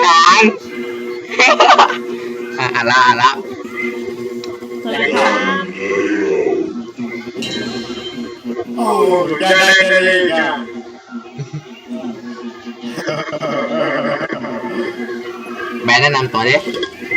ค้างอะอะละอะละสวัสดีครับโอ้ได้ได้ได้ได้ได้แบรนด์แนะนำตัวดิ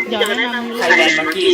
เดี๋ยวแนะนำใครแดนเมื่อกี้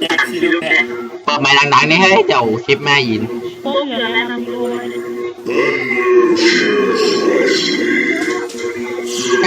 อยากสิลูกแดนเปิดไมค์ดังๆนี่ให้เจ้าคลิปแม่ยินโป้เดี๋ยวแนะนำดู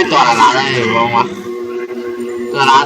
ให้ตัวละล้านได้หรือวงวะตัวละ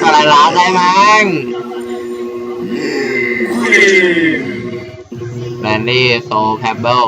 ตัวละล้านได้มั้งแบรนดี้โซแพบเบิล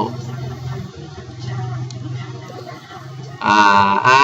อ่าอะ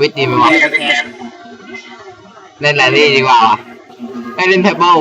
วิทย์ดีไหมวะแดนแทนเล่นแรลลี่ดีกว่าวะไม่เล่นแพบเบิล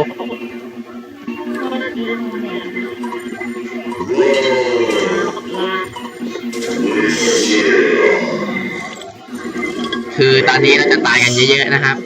คือตอนนี้เราจะตายกันเยอะๆนะครับ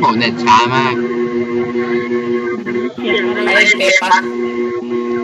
ผมเน็ตช้ามากเขียนอะไรใครเก็บปะ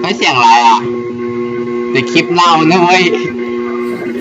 ไม่เสียงอะไรอะเดี๋ยวคลิปเล่านะเว้ย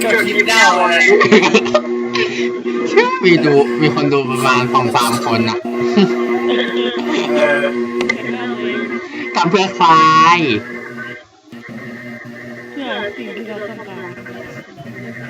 ก็คิดได้เลย มีดูมีคนดูประมาณสองสามคนอะเออทำเพื่อใครเพื่อสิ่งที่เราต้องการ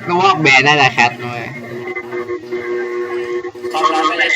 ก็ว่าแบรนด์น่าจะแคทด้วยของเราไม่ได้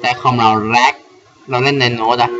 แต่คอมเราแร็กเราเล่นในโน้ตอะ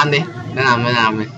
ตั้มดิแนะนำแนะนำเลย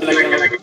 อะไรกันอะไรกัน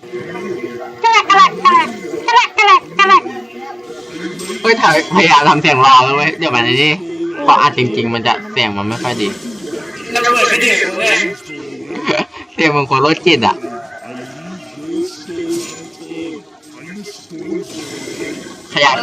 เฮ้ยถ่ายพยายามทำเสียงรอแล้วเว้ยเดี๋ยวมันไอ้นี่พออัดจริง ๆ มันจะเสียงมันไม่ค่อยดี ระเบิดไม่ถึงเลยเสียงมันคนรถจิตอะขยับ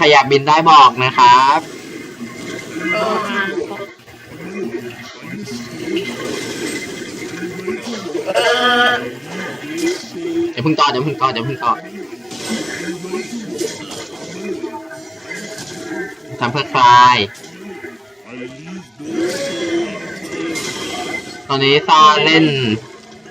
ขยับบินได้บอกนะครับ ออเดี๋ยวเพึ่งต่อเดี๋ยวเพึ่งต่อเดี๋ยวเพึ่งต่อทำเพื่อใครตอนนี้ซาเล่น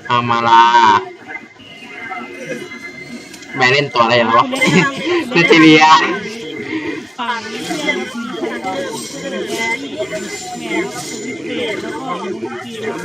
อามาลาแม่เล่นตัวอะไรแล้ววะเนติเรีย ฝั่งนี้เพื่อนมีคันเตอร์เพื่อนแกรี่แมวสวิตเบสแล้วก็มูกีแล้ว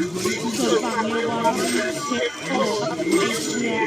ส่วนฝั่งเนวอนเทสโตเนีย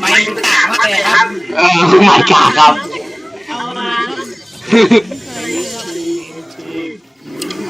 ไม่ต่างมากเลยครับเออไม่กล้าครับเอามา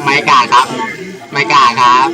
ไม่กล้าครับ ไม่กล้าครับ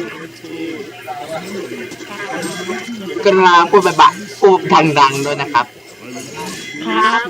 กรุณาพูดแบบพูดดังๆด้วยนะครับ ครับ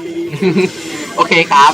โอเคครับ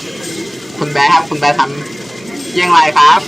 คุณแบร์ครับ คุณแบร์ทำยังไงครับ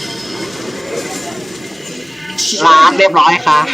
ร้านเรียบร้อยครับ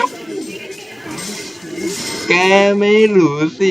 แกไม่รู้สิ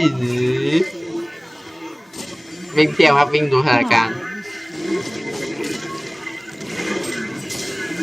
วิ่งเที่ยวครับ วิ่งดูสถานการณ์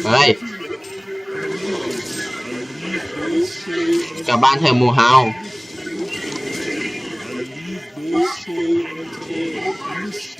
เฮ้ย กลับบ้านเธอะหมูเฮา แน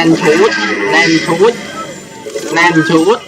่นชุดแน่นชุดแน่นชุด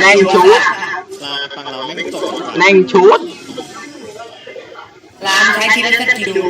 แน่นชุดลาฟังเราไม่ตกแน่นชุดร้านใช้ที่ได้สกิล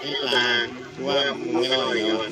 ไอ้ปลาว่ามึงไม่รอดแล้วอะ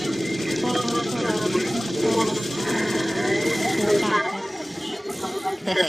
ไปต่อ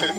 ครับ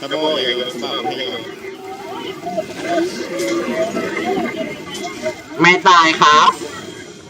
ตะโบอยางเงี้ยไม่เลยไม่ตายครับ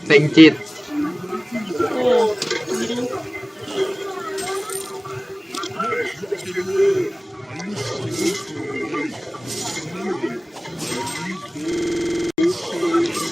เซ็งจิต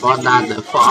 กอดันเลยเอา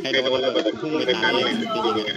ให้โดนระเบิดพุ่งไปตายเลยจริงๆเนี่ย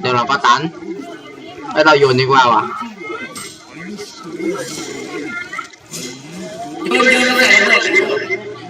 เดี๋ยวเราก็ตันไอ้เราโยนดีกว่าวะโยนโยนใส่ระเบิด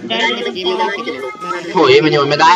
ได้เลเมื่ยอกี้ไม่ได้คิดโถยมันโยนไม่ได้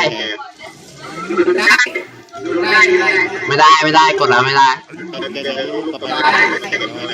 ไม่ได้ไม่ได้กดแล้วไม่ได้ ไป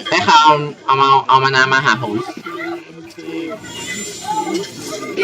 แข่เขาเอาเอามาเอามานามาหาผม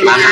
มามา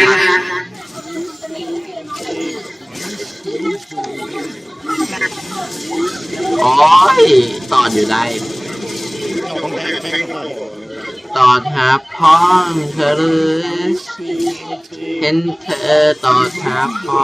โอ้ยตอดอยู่ได้เราคงแข่งแข่งโอ้โหตอดหาพ่อเธอหรือเห็นเธอตอดหาพ่อ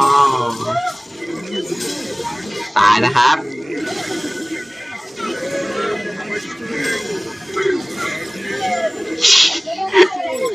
ตายนะครับ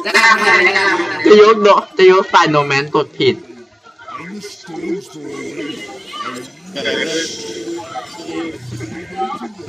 จะยกโดจะยกฝ่ายโนแมนกดผิด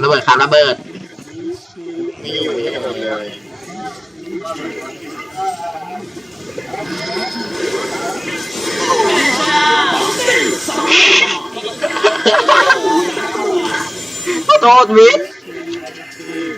ระเบิดครับระเบิด ไม่อยู่ไม่อยู่เลยขอโทษวิทย์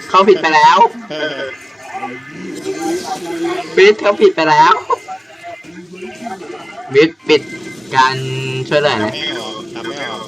เขาผิดไปแล้ว เออ วิทย์เขาผิดไปแล้ววิทย์ปิดการช่วยเหลือหนะไม่ออกทำไม่ออก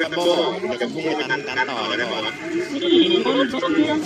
ถ้าโบเดี๋ยวจะพุ่งไปตันตันต่อเลยบอกนี่โดนโดนโดน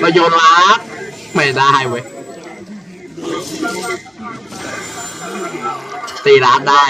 เราโยนลักไม่ได้เว้ยตีรัดได้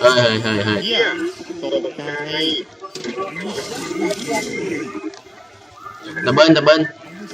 เฮ้ยเฮ้ยเฮ้ยเฮียตกใจดับเบิลดับเบิล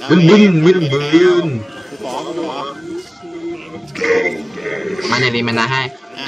บึ้นบึ้นบึ้นบึ้นกูบอกกูบอกมาในรีมันนะให้อะ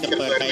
จะเปิดไป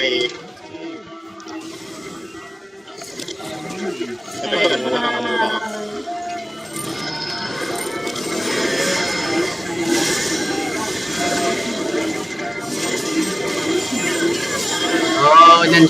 เรา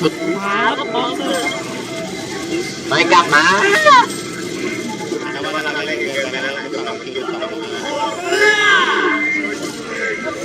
ต้องคิวต่อมา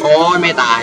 โอ้ยไม่ตาย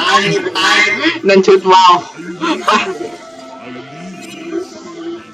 ตายตายนั่นชุดวาว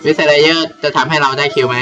วิเศษเยอร์จะทำให้เราได้คิวไหม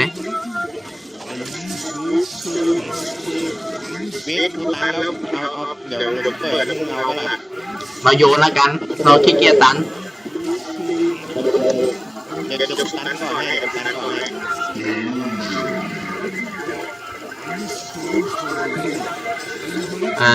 วิทย์กูตันแล้วเอา เดี๋ยวเดี๋ยวเปิดมึงเอาก็ล่ะเราโยนแล้วกัน เราขี้เกียจตันเดี๋ยวจะตันก่อนให้ตันก่อนให้อ่า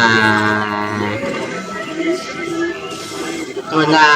ตัวหน้า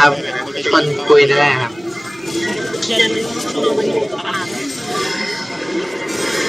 คนคุยได้ครับอย่าลืมโดนปาก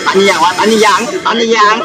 ปันอย่างวะปันนี้ย่างปันนี้ย่าง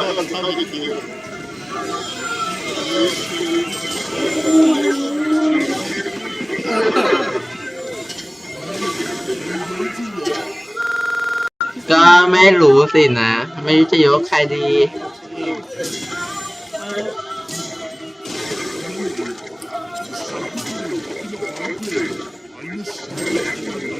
ไปคิวก็ไม่รู้สินะ ไม่รู้จะยกใครดี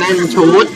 นั่นชุด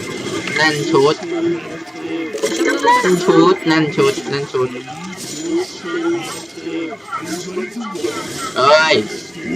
นั่นชุด นั่นชุด นั่นชุด นั่นชุด เอ้ย ทะ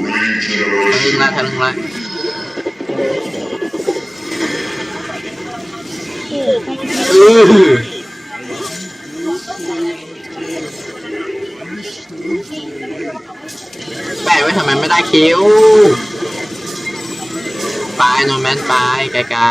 ลึงละทะลึงละโอ้พวกอือแปะไว้ทำไมไม่ได้คิวไปโนแมนไปไกล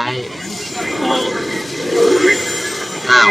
ๆอ้าว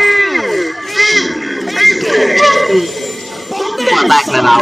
หัวแตกเลยเรา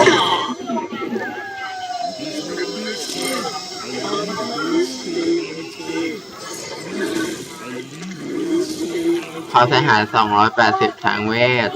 ความเสียหายสองร้อยแปดสิบทางเวท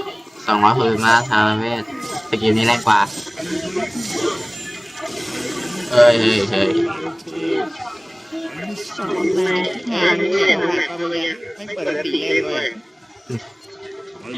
สองร้อยหกสิบห้าทางเวทสกิลนี้แรงกว่าเอ้ยเฮ้ยเฮ้ยสองแรงที่แหหามไม่เห็นหนักเลยไม่เปิดตีเล่นด้วย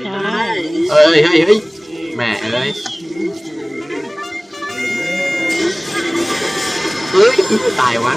ใช่เอ้ยเฮ้ยเฮ้ยแหม่เอ้ยเฮ้ยตายวะ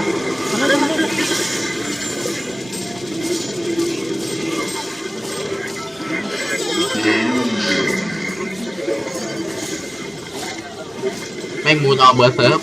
แม่งมูต่อเบอร์เซิร์ฟ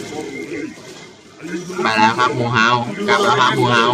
ไปแล้วครับหมูเฮากลับแล้วครับหมูเฮา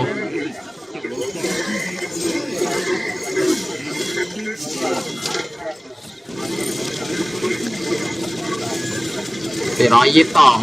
สี่ร้อยยี่สิบสอง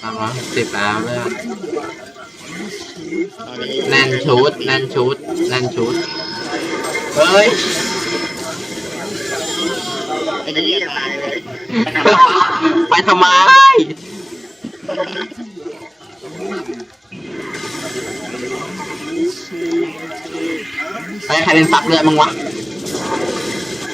สามร้อยสิบแล้วเลือดตอน นี้แน่นชุดแน่นชุดแน่นชุด เฮ้ย ไอ้นี่ตายเลยไปทำไมไอ้ใครเป็นซักเลือดมึงวะ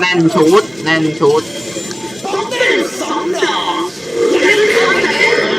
แน่นชุดแน่นชุด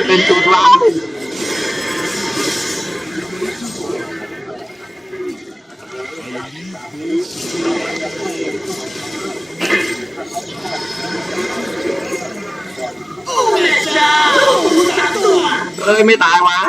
เป็นชุดวะ เอ้ยไม่ตายวะ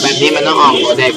แบบนี้มันต้องออกตัวเด็ก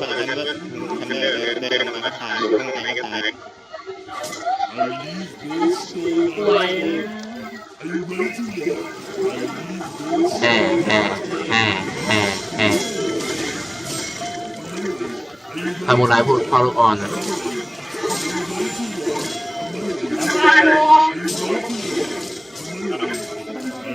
ตอนนั้นก็ทำเดินเดินมาก็ตายอยู่ข้วยแห่แห่ ทำมูไรพูดพ่อลูกอ่อนอะ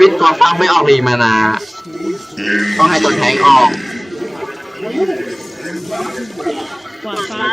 บิดตัวฟังไม่ออกรีมานาต้องให้ตัวแทงออกกว่าฟ้า